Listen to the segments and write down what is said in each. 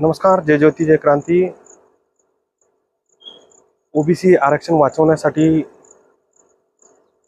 नमस्कार जय ज्योती जय क्रांती. ओबीसी आरक्षण वाचवण्यासाठी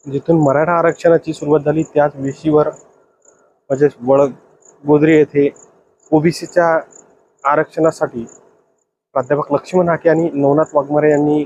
जिथून मराठा आरक्षणाची सुरुवात झाली त्याच वेशीवर म्हणजेच वड गोदरे येथे ओबीसीच्या आरक्षणासाठी प्राध्यापक लक्ष्मण हाके आणि नवनाथ वाघमारे यांनी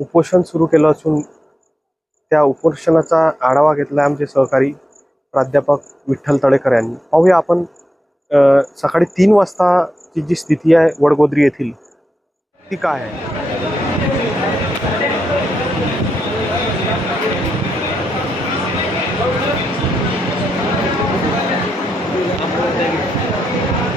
उपोषण सुरू केलं असून त्या उपोषणाचा आढावा घेतला आमचे सहकारी प्राध्यापक विठ्ठल तळेकर यांनी. पाहूया आपण सकाळी तीन वाजताची जी स्थिती आहे वडगोद्री येथील ती काय आहे?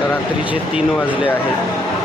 रात्रीचे तीन वाजले आहेत.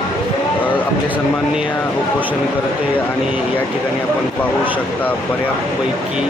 आपले सन्माननीय उपोषणकर्ते आणि या ठिकाणी आपण पाहू शकता बऱ्यापैकी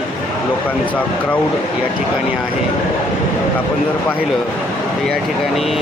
लोकांचा क्राऊड या ठिकाणी आहे. आपण जर पाहिलं तर या ठिकाणी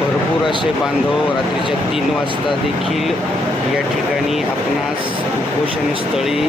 भरपूर असे बांधव रात्रीच्या तीन वाजता देखील या ठिकाणी आपणास उपोषणस्थळी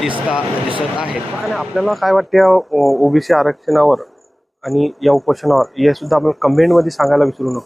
दिसता दिसत आहेत. आणि आपल्याला काय वाटते ओबीसी आरक्षणावर आणि या उपोषणावर? हे सुद्धा आपण कमेंटमध्ये सांगायला विसरू नका.